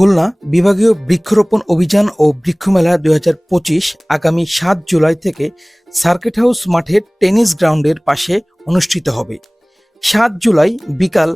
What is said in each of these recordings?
খুলনা বিভাগীয় বৃক্ষরোপণ অভিযান ও বৃক্ষমেলা দুই হাজার পঁচিশ আগামী সাত জুলাই থেকে সার্কিট হাউস মাঠের টেনিস গ্রাউন্ডের পাশে অনুষ্ঠিত হবে। সাত জুলাই বিকাল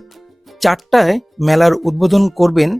চারটায় মেলার উদ্বোধন করবেন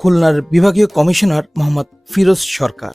খুলনার বিভাগীয় কমিশনার মোহাম্মদ ফিরোজ সরকার।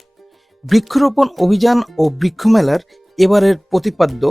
বৃক্ষরোপণ অভিযান ও বৃক্ষমেলার এবারের প্রতিপাদ্য,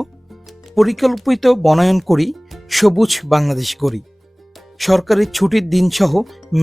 পরিকল্পিত বনায়ন করি, সবুজ বাংলাদেশ করি সরকারি ছুটির দিনসহ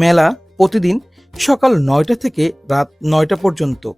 মেলা প্রতিদিন সকাল নয়টা থেকে রাত নয়টা পর্যন্ত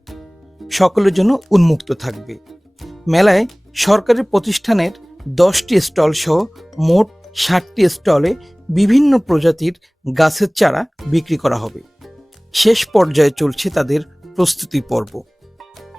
সকলের জন্য উন্মুক্ত থাকবে। মেলায় সরকারি প্রতিষ্ঠানের দশটি স্টল সহ মোট ষাটটি স্টলে বিভিন্ন প্রজাতির গাছের চারা বিক্রি করা হবে। শেষ পর্যায়ে চলছে তাদের প্রস্তুতি পর্ব।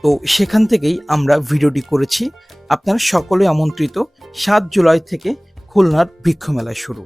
তো সেখান থেকেই আমরা ভিডিওটি করেছি। আপনারা সকলে আমন্ত্রিত সাত জুলাই থেকে খুলনার বৃক্ষ মেলা শুরু।